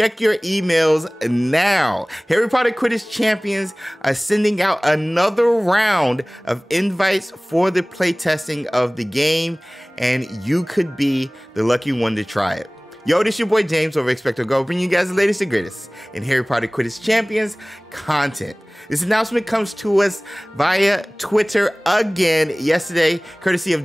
check your emails now. Harry Potter Quidditch Champions are sending out another round of invites for the playtesting of the game, and you could be the lucky one to try it. Yo, this your boy James over XpectoGO, bringing you guys the latest and greatest in Harry Potter Quidditch Champions content. This announcement comes to us via Twitter again yesterday, courtesy of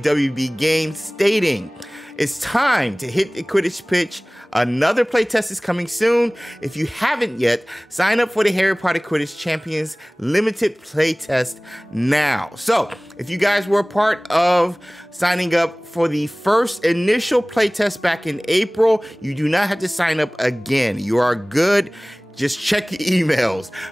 WB Games, stating it's time to hit the Quidditch pitch. Another playtest is coming soon. If you haven't yet, sign up for the Harry Potter Quidditch Champions limited playtest now. So, if you guys were part of signing up for the first initial playtest back in April, you do not have to sign up again. You are good just check your emails,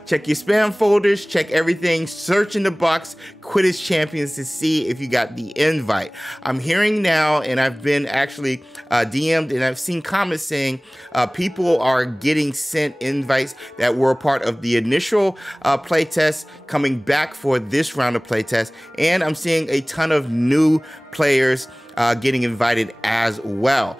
check your spam folders, check everything, search in the box Quidditch Champions to see if you got the invite. I'm hearing now, and I've been actually uh, DM'd and I've seen comments saying uh, people are getting sent invites that were part of the initial uh, playtest coming back for this round of playtest. And I'm seeing a ton of new players uh, getting invited as well.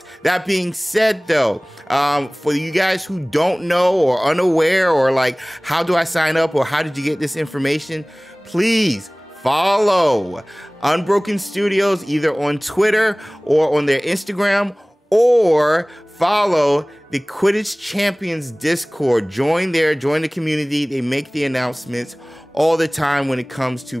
That being said, though, um, for you guys who don't know or unaware or like, how do I sign up or how did you get this information? Please follow Unbroken Studios either on Twitter or on their Instagram or follow the Quidditch Champions Discord. Join there, join the community. They make the announcements all the time when it comes to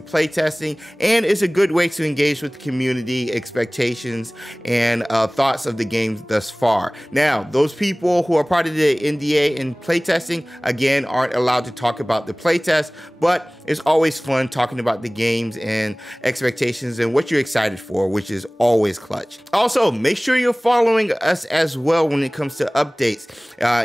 playtesting, and it's a good way to engage with the community expectations and uh, thoughts of the game thus far. Now, those people who are part of the NDA in playtesting, again, aren't allowed to talk about the playtest, but it's always fun talking about the games and expectations and what you're excited for, which is always clutch. Also, make sure you're following us as well when it comes to updates. Uh,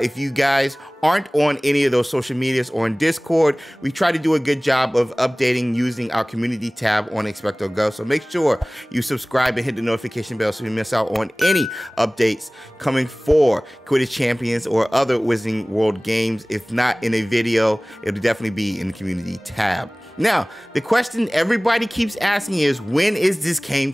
if you guys aren't on any of those social medias or on Discord, we try to do a good job of updating using our community tab on XpectoGO. So make sure you subscribe and hit the notification bell so you miss out on any updates coming for Quidditch Champions or other Wizarding World games. If not in a video, it'll definitely be in the community tab. Now, the question everybody keeps asking is when is this game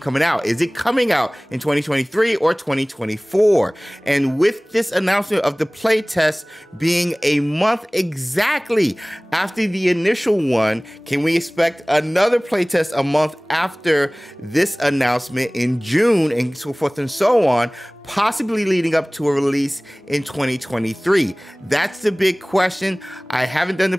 coming out? Is it coming out in 2023 or 2024? And with this announcement of the playtest being a month exactly after the initial one, can we expect another playtest a month after this announcement in June and so forth and so on? Possibly leading up to a release in 2023? That's the big question. I haven't done the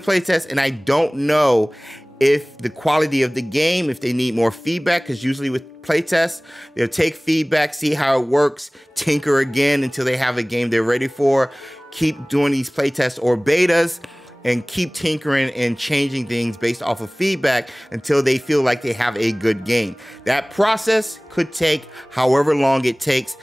playtest and I don't know if the quality of the game, if they need more feedback, because usually with playtests, they'll take feedback, see how it works, tinker again until they have a game they're ready for, keep doing these playtests or betas, and keep tinkering and changing things based off of feedback until they feel like they have a good game. That process could take however long it takes.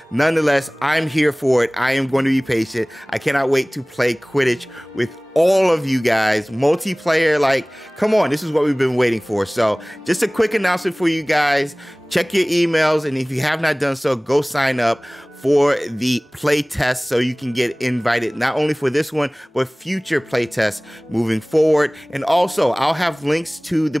Nonetheless, I'm here for it. I am going to be patient. I cannot wait to play Quidditch with all of you guys. Multiplayer, like, come on, this is what we've been waiting for. So, just a quick announcement for you guys. Check your emails, and if you have not done so, go sign up for the playtest so you can get invited not only for this one but future playtests moving forward and also I'll have links to the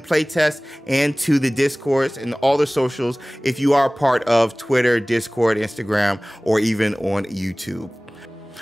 playtest and to the Discord and all the socials if you are part of Twitter, Discord, Instagram or even on YouTube.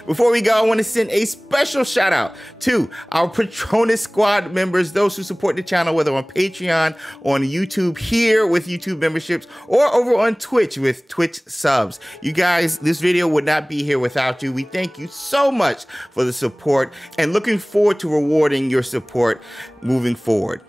Before we go, I want to send a special shout out to our Patronus Squad members, those who support the channel, whether on Patreon, on YouTube here with YouTube memberships, or over on Twitch with Twitch subs. You guys, this video would not be here without you. We thank you so much for the support and looking forward to rewarding your support moving forward.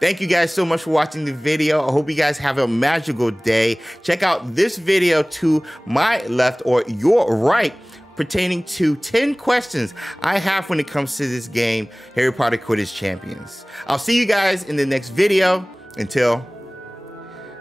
Thank you guys so much for watching the video. I hope you guys have a magical day. Check out this video to my left or your right pertaining to 10 questions I have when it comes to this game, Harry Potter Quidditch Champions. I'll see you guys in the next video. Until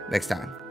next time.